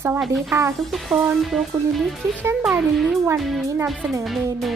สวัสดีค่ะทุกๆคนตัวคุณลิลลี่คิชเช่นบายลิลลี่วันนี้นำเสนอเมนู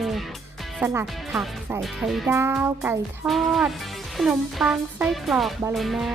สลัดผักใส่ไข่ดาว ไก่ทอด ขนมปังไส้กรอกบาโลน่า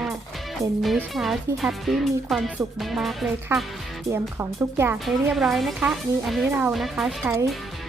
เป็นมื้อเช้าที่แฮปปี้มีความสุขมากๆเลยค่ะ เตรียมของทุกอย่างให้เรียบร้อยนะคะ นี่อันนี้เรานะคะใช้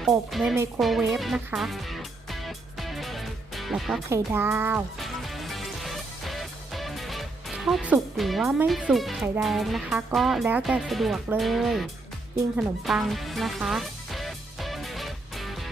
อบในไมโครเวฟนะคะ แล้วก็ไข่ดาว ชอบสุกหรือว่าไม่สุกไข่แดงนะคะ ก็แล้วแต่สะดวกเลยปิ้งขนมปังนะคะ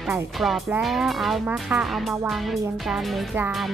ไก่กรอบแล้วเอามาค่ะเอามาวางเรียงกันในจาน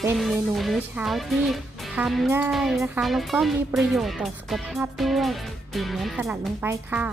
เป็นเมนูมื้อเช้าที่ทำง่ายนะคะ แล้วก็มีประโยชน์ต่อสุขภาพด้วยบีบน้ำสลัดลงไปค่ะ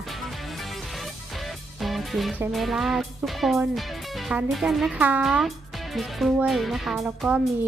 น่ากินใช่ไหมล่ะทุกคน ทานด้วยกันนะคะ มีกล้วยนะคะ แล้วก็มี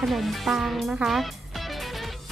ขนมปังนะคะ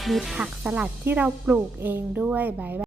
มีผักสลัดที่เราปลูกเองด้วยบายบ